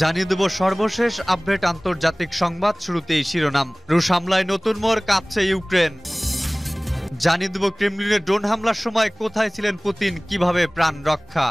জানিয়ে দেব সর্বশেষ আপডেট আন্তর্জাতিক সংবাদ শুরুতেই শিরোনাম। রুশ হামলায় নতুন মোড় কাঁপছে ইউক্রেন। জানিয়ে দেব ক্রেমলিনের ড্রোন হামলার সময় কোথায় ছিলেন পুতিন, কীভাবে প্রাণ রক্ষা?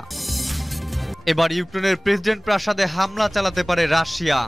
এবার ইউক্রেনের প্রেসিডেন্ট প্রাসাদে হামলা চালাতে পারে রাশিয়া।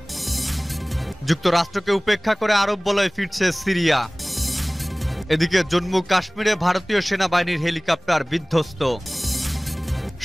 যুক্তরাষ্ট্রকে উপেক্ষা করে আরব বলয় ফিরছে সিরিয়া। এদিকে জম্মু কাশ্মীরে ভারতীয় সেনাবাহিনীর হেলিকপ্টার বিধ্বস্ত।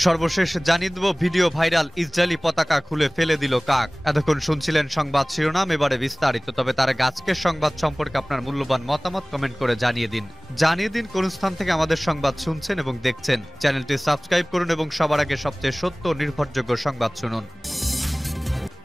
সর্বশেষ জানিয়ে দেব, ভিডিও ভাইরাল ইসরায়েলি পতাকা খুলে ফেলে দিল কাক। এতক্ষণ শুনছিলেন সংবাদ শিরোনাম, এবারে বিস্তারিত। তবে তার গাছকের সংবাদ সম্পর্কে আপনার মূল্যবান মতামত কমেন্ট করে জানিয়ে দিন। জানিয়ে দিন কোন স্থান থেকে আমাদের সংবাদ শুনছেন এবং দেখছেন। চ্যানেলটি সাবস্ক্রাইব করুন এবং সবার আগে সবচেয়ে সত্য নির্ভরযোগ্য সংবাদ শুনুন।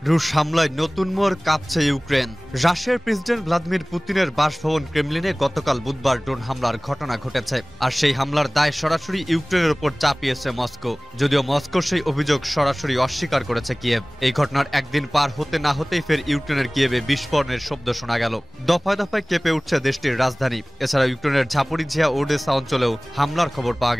রুশ হামলায় নতুন মোড় কাঁপছে ইউক্রেন। রাশিয়ার প্রেসিডেন্ট ভ্লাদিমির পুতিনের বাসভবন ক্রেমলিনে গতকাল বুধবার ড্রোন হামলার ঘটনা ঘটেছে, আর সেই হামলার দায় সরাসরি ইউক্রেনের উপর চাপিয়েছে মস্কো। যদিও মস্কো সেই অভিযোগ সরাসরি অস্বীকার করেছে কিয়েভ। এই ঘটনার একদিন পার হতে না হতেই ফের ইউক্রেনের কিয়েভে বিস্ফোরণের শব্দ শোনা গেল। দফায় দফায় কেঁপে উঠছে দেশটির রাজধানী। এছাড়া ইউক্রেনের ঝাপরিঝিয়া ওডেসা অঞ্চলেও হামলার খবর পাওয়া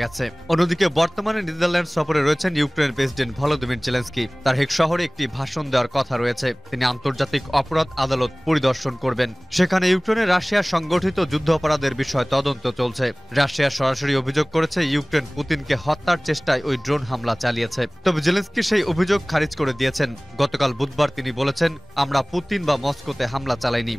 গেছে। অন্যদিকে বর্তমানে নেদারল্যান্ড সফরে রয়েছেন ইউক্রেনের প্রেসিডেন্ট ভলোদিমির জেলেন্সকি। তার হেক শহরে একটি ভাষণ দেওয়ার কথা রয়েছে। তিনি আন্তর্জাতিক অপরাধ আদালত পরিদর্শন করবেন। সেখানে ইউক্রেনে রাশিয়া সংগঠিত যুদ্ধ অপরাধের বিষয় তদন্ত চলছে। রাশিয়া সরাসরি অভিযোগ করেছে, ইউক্রেন পুতিনকে হত্যার চেষ্টায় ওই ড্রোন হামলা চালিয়েছে। তবে জেলেন্সকি সেই অভিযোগ খারিজ করে দিয়েছেন। গতকাল বুধবার তিনি বলেছেন, আমরা পুতিন বা মস্কোতে হামলা চালাইনি।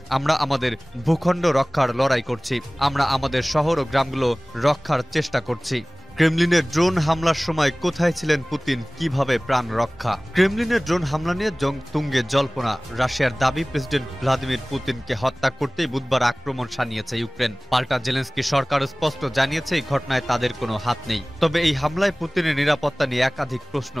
আমরা আমাদের ভূখণ্ড রক্ষার লড়াই করছি। আমরা আমাদের শহর ও গ্রামগুলো রক্ষার চেষ্টা করছি। ক্রেমলিনের ড্রোন হামলার সময় কোথায় ছিলেন পুতিন? কীভাবে প্রাণ রক্ষা? ক্রেমলিনের ড্রোন হামলা নিয়ে জং তুঙ্গে জল্পনা। রাশিয়ার দাবি, প্রেসিডেন্ট ভ্লাদিমির পুতিনকে হত্যা করতেই বুধবার আক্রমণ সানিয়েছে ইউক্রেন। পাল্টা জেলেন্সকি সরকার স্পষ্ট জানিয়েছে, এই ঘটনায় তাদের কোনো হাত নেই। তবে এই হামলায় পুতিনের নিরাপত্তা নিয়ে একাধিক প্রশ্ন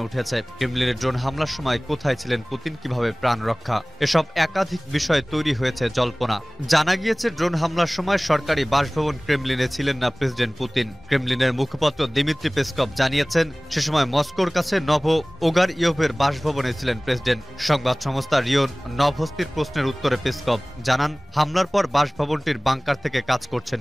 উঠেছে। ক্রেমলিনের ড্রোন হামলার সময় কোথায় ছিলেন পুতিন? কীভাবে প্রাণ রক্ষা? এসব একাধিক বিষয়ে তৈরি হয়েছে জল্পনা। জানা গিয়েছে, ড্রোন হামলার সময় সরকারি বাসভবন ক্রেমলিনে ছিলেন না প্রেসিডেন্ট পুতিন। ক্রেমলিনের মুখপাত্র দিমিত্রি পেসকভ জানিয়েছেন, সে সময় মস্কোর কাছে নভ ওগার ইয়ভের বাসভবনে ছিলেন প্রেসিডেন্ট। সংবাদ সংস্থা রিয়ন নভস্তির প্রশ্নের উত্তরে পেসকভ জানান, হামলার পর বাসভবনটির বাংকার থেকে কাজ করছেন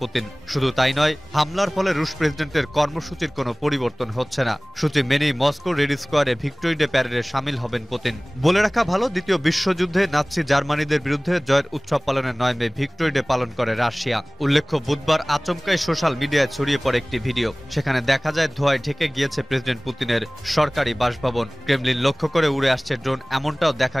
পুতিন। শুধু তাই নয়, হামলার ফলে রুশ প্রেসিডেন্টের কর্মসূচির কোনো পরিবর্তন হচ্ছে না। সূচি মেনেই মস্কো রেড স্কোয়ারে ভিক্টোরি ডে প্যারেডে সামিল হবেন পুতিন। বলে রাখা ভালো, দ্বিতীয় বিশ্বযুদ্ধে নাৎসি জার্মানিদের বিরুদ্ধে জয়ের উৎসব পালনের নয় মে ভিক্টোরি ডে পালন করে রাশিয়া। উল্লেখ্য, বুধবার আচমকাই সোশ্যাল মিডিয়ায় ছড়িয়ে পড়ে একটি ভিডিও। সেখানে দেখা যায় ধোঁয়ায় ঢেকে গিয়েছে প্রেসিডেন্ট পুতিনের সরকারি বাসভবন। ক্রেমলিন লক্ষ্য করে উড়ে আসছে ড্রোন, এমনটাও দেখা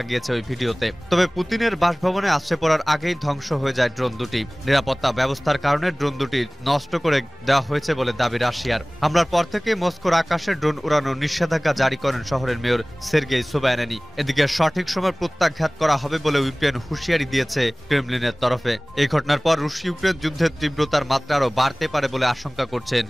গিয়েছে ওই ভিডিওতে। তবে পুতিনের বাসভবনে আসছে পড়ার আগেই ধ্বংস হয়ে যায় ড্রোন দুটি। নিরাপত্তা ব্যবস্থার কারণে ড্রোন দুটি নষ্ট করে দেওয়া হয়েছে বলে দাবি রাশিয়ার। হামলার পর থেকে মস্কোর আকাশে ড্রোন উড়ানোর নিষেধাজ্ঞা জারি করেন শহরের মেয়র সের্গেই সোবায়ানানি। এদিকে সঠিক সময় প্রত্যাঘাত করা হবে বলে ইউক্রেন হুঁশিয়ারি দিয়েছে ক্রেমলিনের তরফে। এই ঘটনার পর রুশ ইউক্রেন যুদ্ধের তীব্রতার মাত্রা আরও বাড়তে পারে বলে আশঙ্কা করছেন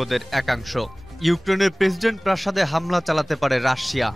বিশেষজ্ঞদের একাংশ। ইউক্রেনের প্রেসিডেন্ট প্রাসাদে হামলা চালাতে পারে রাশিয়া।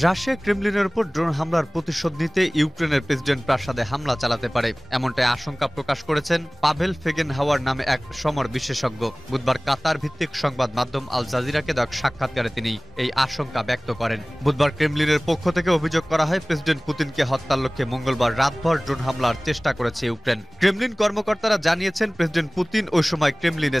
রাশিয়া ক্রেমলিনের উপর ড্রোন হামলার প্রতিশোধ নিতে ইউক্রেনের প্রেসিডেন্ট প্রাসাদে হামলা চালাতে পারে। এমনটাই আশঙ্কা প্রকাশ করেছেন পাভেল ফেগেন হাওয়ার নামে এক সমর বিশেষজ্ঞ। বুধবার কাতার ভিত্তিক সংবাদ মাধ্যম আল জাজিরাকে দেওয়া সাক্ষাৎকারে তিনি এই আশঙ্কা ব্যক্ত করেন। বুধবার ক্রেমলিনের পক্ষ থেকে অভিযোগ করা হয়, প্রেসিডেন্ট পুতিনকে হত্যার লক্ষ্যে মঙ্গলবার রাতভর ড্রোন হামলার চেষ্টা করেছে ইউক্রেন। ক্রেমলিন কর্মকর্তারা জানিয়েছেন, প্রেসিডেন্ট পুতিন ওই সময় ক্রেমলিনে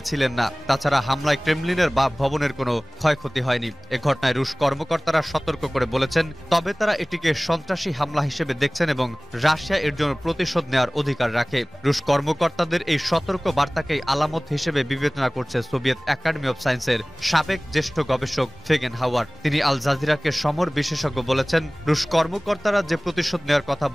ছিলেন না। তাছাড়া হামলায় ক্রেমলিনের বা ভবনের কোনো ক্ষয়ক্ষতি হয়নি। এ ঘটনায় রুশ কর্মকর্তারা সতর্ক করে বলেছেন, তবে তারা এটিকে সন্ত্রাসী হামলা হিসেবে দেখছেন এবং রাশিয়া এর জন্য প্রতিশোধ নেওয়ার অধিকার রাখে। রুশ কর্মকর্তাদের এই সতর্ক বার্তাকেই আলামত হিসেবে বিবেচনা করছে সোভিয়েত একাডেমি অব সায়েন্সের সাবেক জ্যেষ্ঠ গবেষক ফেগেন হাওয়ার তিনি আল জাজিরাকে সমর বিশেষজ্ঞ বলেছেন, রুশ কর্মকর্তারা যে প্রতিশোধ নেওয়ার কথা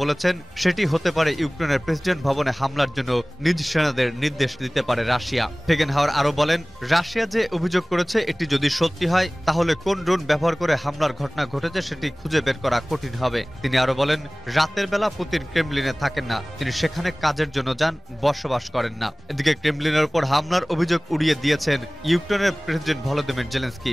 বলেছেন, সেটি হতে পারে ইউক্রেনের প্রেসিডেন্ট ভবনে হামলার জন্য নিজ সেনাদের নির্দেশ দিতে পারে রাশিয়া। ফেগেন হাওয়ার আরও বলেন, রাশিয়া যে অভিযোগ করেছে, এটি যদি সত্যি হয়, তাহলে কোন ড্রোন ব্যবহার করে হামলার ঘটনা ঘটেছে সেটি খুঁজে বের করা কঠিন হবে। তিনি আরও বলেন, রাতের বেলা পুতিন ক্রেমলিনে থাকেন না। তিনি সেখানে কাজের জন্য যান, বসবাস করেন না। এদিকে ক্রেমলিনের উপর হামলার অভিযোগ উড়িয়ে দিয়েছেন ইউক্রেনের প্রেসিডেন্ট ভলোদিমির জেলেন্সকি।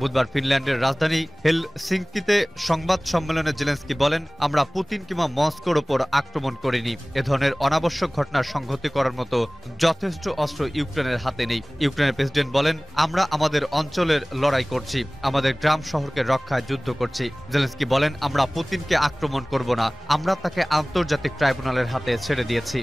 বুধবার ফিনল্যান্ডের রাজধানী হেলসিঙ্কিতে সংবাদ সম্মেলনে জেলেন্সকি বলেন, আমরা পুতিন কিংবা মস্কোর ওপর আক্রমণ করিনি। এ ধরনের অনাবশ্যক ঘটনার সংহতি করার মতো যথেষ্ট অস্ত্র ইউক্রেনের হাতে নেই। ইউক্রেনের প্রেসিডেন্ট বলেন, আমরা আমাদের অঞ্চলের লড়াই করছি। আমাদের গ্রাম শহরকে রক্ষায় যুদ্ধ করছি। জেলেন্সকি বলেন আমরা পুতিনকে আক্রমণ করব না আমরা তাকে আন্তর্জাতিক ট্রাইব্যুনালের হাতে ছেড়ে দিয়েছি।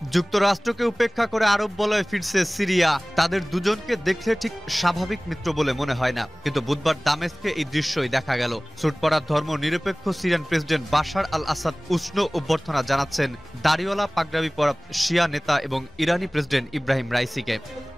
যুক্তরাষ্ট্রকে উপেক্ষা করে আরব বলয়ে ফিরছে সিরিয়া। তাদের দুজনকে দেখলে ঠিক স্বাভাবিক মিত্র বলে মনে হয় না। কিন্তু বুধবার দামেস্কে এই দৃশ্যই দেখা গেল। সুটপড়া ধর্ম নিরপেক্ষ Syrian president Bashar al Assad উষ্ণ অভ্যর্থনা জানাচ্ছেন দাড়িওয়ালা পাগড়াবি পরা শিয়া নেতা এবং ইরানি প্রেসিডেন্ট ইব্রাহিম রাইসিকে।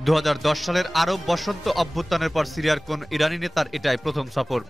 দু হাজার দশ সালের আরব বসন্ত অভ্যুত্থানের পর সিরিয়ার কোন ইরানি নেতার এটাই প্রথম সফর।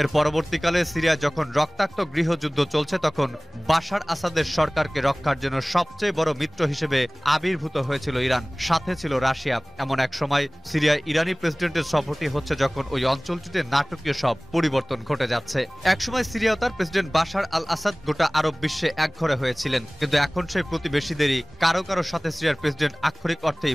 এর পরবর্তীকালে সিরিয়া যখন রক্তাক্ত গৃহযুদ্ধ চলছে, তখন বাশার আসাদের সরকারকে রক্ষার জন্য সবচেয়ে বড় মিত্র হিসেবে আবির্ভূত হয়েছিল ইরান। সাথে ছিল রাশিয়া। এমন এক সময় সিরিয়ায় ইরানি প্রেসিডেন্টের সফরটি হচ্ছে যখন ওই অঞ্চলটিতে নাটকীয় সব পরিবর্তন ঘটে যাচ্ছে। একসময় সিরিয়া তার প্রেসিডেন্ট বাশার আল আসাদ গোটা আরব বিশ্বে একঘরে হয়েছিলেন। কিন্তু এখন সেই প্রতিবেশীদেরই কারও কারও সাথে সিরিয়ার প্রেসিডেন্ট আক্ষরিক অর্থেই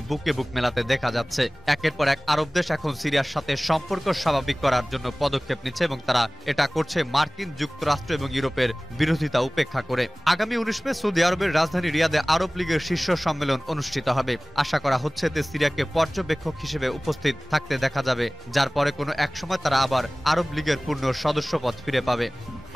বুকে বুক মেলাতে দেখা যাচ্ছে। একের পর এক আরব দেশ এখন সিরিয়ার সাথে সম্পর্ক স্বাভাবিক করার জন্য পদক্ষেপ নিচ্ছে এবং তারা এটা করছে মার্কিন যুক্তরাষ্ট্র এবং ইউরোপের বিরোধিতা উপেক্ষা করে। আগামী উনিশ মে সৌদি আরবের রাজধানী রিয়াদে আরব লীগের শীর্ষ সম্মেলন অনুষ্ঠিত হবে। আশা করা হচ্ছে যে সিরিয়াকে পর্যবেক্ষক হিসেবে উপস্থিত থাকতে দেখা যাবে, যার পরে কোনো এক সময় তারা আবার আরব লীগের পূর্ণ সদস্যপদ ফিরে পাবে।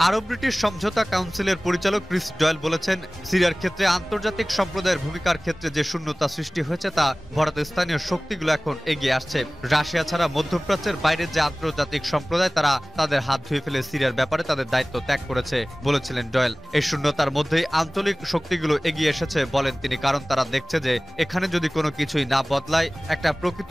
আরব ব্রিটিশ সমঝোতা কাউন্সিলের পরিচালক ক্রিস ডয়েল বলেছেন, সিরিয়ার ক্ষেত্রে আন্তর্জাতিক সম্প্রদায়ের ভূমিকার ক্ষেত্রে যে শূন্যতা সৃষ্টি হয়েছে তা ভারত স্থানীয় শক্তিগুলো এখন এগিয়ে আসছে। রাশিয়া ছাড়া মধ্যপ্রাচ্যের বাইরের যে আন্তর্জাতিক সম্প্রদায়, তারা তাদের হাত ধুয়ে ফেলে সিরিয়ার ব্যাপারে তাদের দায়িত্ব ত্যাগ করেছে বলেছিলেন ডয়েল। এই শূন্যতার মধ্যেই আঞ্চলিক শক্তিগুলো এগিয়ে এসেছে বলেন তিনি, কারণ তারা দেখছে যে এখানে যদি কোনো কিছুই না বদলায়, একটা প্রকৃত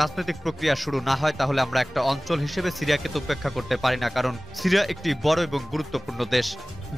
রাজনৈতিক প্রক্রিয়া শুরু না হয়, তাহলে আমরা একটা অঞ্চল হিসেবে সিরিয়াকে তো উপেক্ষা করতে পারি না, কারণ সিরিয়া একটি বড় এবং গুরুত্বপূর্ণ দেশ।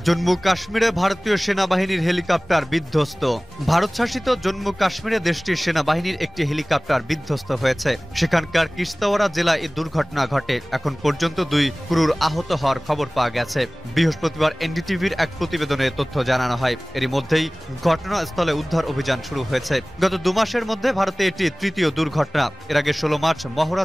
জম্মু কাশ্মীরে ভারতীয় সেনাবাহিনীর হেলিকপ্টার বিধ্বস্ত। ভারত শাসিত জম্মু কাশ্মীরে দেশটির সেনাবাহিনীর একটি হেলিকপ্টার বিধ্বস্ত হয়েছে। সেখানকার কিস্তাওয়ারা জেলায় এই দুর্ঘটনা ঘটে। এখন পর্যন্ত দুই ক্রুর আহত হওয়ার খবর পাওয়া গেছে। বৃহস্পতিবার এনডিটিভির এক প্রতিবেদনে তথ্য জানানো হয়। এরই মধ্যেই ঘটনাস্থলে উদ্ধার অভিযান শুরু হয়েছে। গত দু মাসের মধ্যে ভারতে এটি তৃতীয় দুর্ঘটনা। এর আগে ষোলো মার্চ মহড়া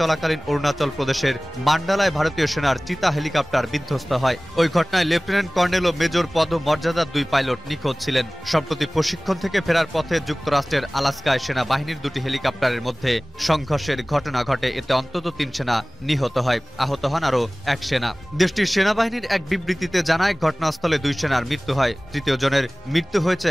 চলাকালীন অরুণাচল প্রদেশের মান্ডালায় ভারতীয় সেনার চিতা হেলিকপ্টার বিধ্বস্ত হয়। ওই ঘটনায় লেফটেন্যান্ট কর্নেল ও মেজর পদ মর্যাদার দুই পাইলট নিখোঁজ ছিলেন। সম্প্রতি প্রশিক্ষণ থেকে ফেরার পথে যুক্তরাষ্ট্রের আলাস্কায় সেনাবাহিনীর দুটি হেলিকপ্টারের মধ্যে সংঘর্ষের ঘটনা ঘটে। এতে অন্তত তিন সেনা নিহত হয়। আহত হন আরও এক সেনা। দেশটির সেনাবাহিনীর এক বিবৃতিতে জানায়, ঘটনাস্থলে দুই সেনার মৃত্যু হয়। তৃতীয় জনের মৃত্যু হয়েছে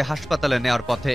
হাসপাতালে নেওয়ার পথে।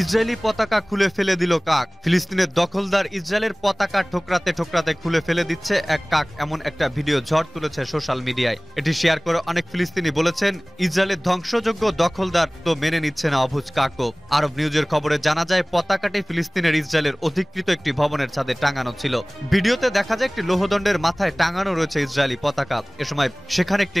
ইসরায়েলি পতাকা খুলে ফেলে দিল কাক। ফিলিস্তিনের দখলদার ইসরায়েলের পতাকা ঠোকরাতে ঠোকরাতে খুলে ফেলে দিচ্ছে এক কাক, এমন একটা ভিডিও ঝড় তুলেছে সোশ্যাল মিডিয়ায়। এটি শেয়ার করে অনেক ফিলিস্তিনি বলেছেন, ইসরায়েলের ধ্বংসযোগ্য দখলদার তো মেনে নিচ্ছে না অভুজ কাকও। আরব নিউজের খবরে জানা যায়, পতাকাটি ফিলিস্তিনের ইসরায়েলের অধিকৃত একটি ভবনের ছাদে টাঙানো ছিল। ভিডিওতে দেখা যায়, একটি লোহদণ্ডের মাথায় টাঙানো রয়েছে ইসরায়েলি পতাকা। এ সময় সেখানে একটি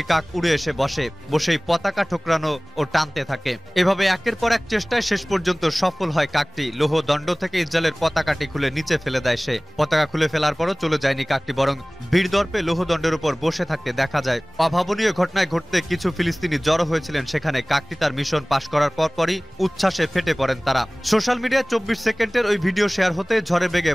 কাক উড়ে এসে বসে, বসেই পতাকা ঠোকরানো ও টানতে থাকে। এভাবে একের পর এক চেষ্টায় শেষ পর্যন্ত সফল হয় কাকটি। লোহ দণ্ড থেকে ইসরায়েলের পতাকাটি খুলে নিচে ফেলে দেয় সে। পতাকা খুলে ফেলার পরও চলে যায়নি কাকটি, বরং বীরদর্পে লোহদণ্ডের উপর বসে থাকতে দেখা যায়। অভাবনীয় ঘটনায় ঘটতে কিছু ফিলিস্তিনি জড়ো হয়েছিলেন সেখানে। কাকটি তার মিশন পাশ করার পরপরই উচ্ছ্বাসে ফেটে পড়েন তারা। সোশ্যাল মিডিয়ায় চব্বিশ সেকেন্ডের ওই ভিডিও শেয়ার হতে ঝড়ে বেগে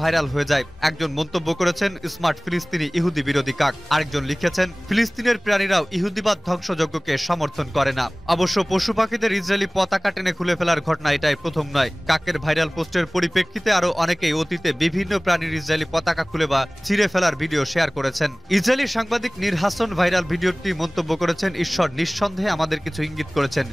ভাইরাল হয়ে যায়। একজন মন্তব্য করেছেন, স্মার্ট ফিলিস্তিনি ইহুদি বিরোধী কাক। আরেকজন লিখেছেন, ফিলিস্তিনের প্রাণীরাও ইহুদিবাদ ধ্বংসযজ্ঞকে সমর্থন করে না। অবশ্য পশু পাখিদের ইসরায়েলি পতাকা টেনে খুলে ফেলার ঘটনা এটাই প্রথম নয়। কাকের ভাইরাল পোস্টের পরিপ্রেক্ষিতে আরও অনেকেই অতীতে বিভিন্ন প্রাণীর ইসরায়েলি পতাকা খুলে বা ছিঁড়ে ফেলার ভিডিও শেয়ার করেছেন। ইসরায়েলি সাংবাদিক নীর হাসন ভাইরাল ভিডিওটি মন্তব্য করেছেন, ঈশ্বর নিঃসন্দেহে আমাদের কিছু ইঙ্গিত করেছেন,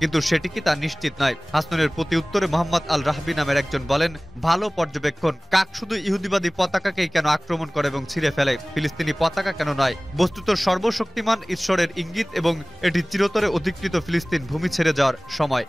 কিন্তু সেটি কি তা নিশ্চিত নয়। হাসনের প্রতি উত্তরে মোহাম্মদ আল রাহবি নামের একজন বলেন, ভালো পর্যবেক্ষণ। কাক শুধু ইহুদিবাদী পতাকাকেই কেন আক্রমণ করে এবং ছিঁড়ে ফেলে? ফিলিস্তিনি পতাকা কেন নয়? বস্তুত সর্বশক্তিমান ঈশ্বরের ইঙ্গিত এবং এটি চিরতরে অধিকৃত ফিলিস্তিন ভূমি ছেড়ে যাওয়ার সময়।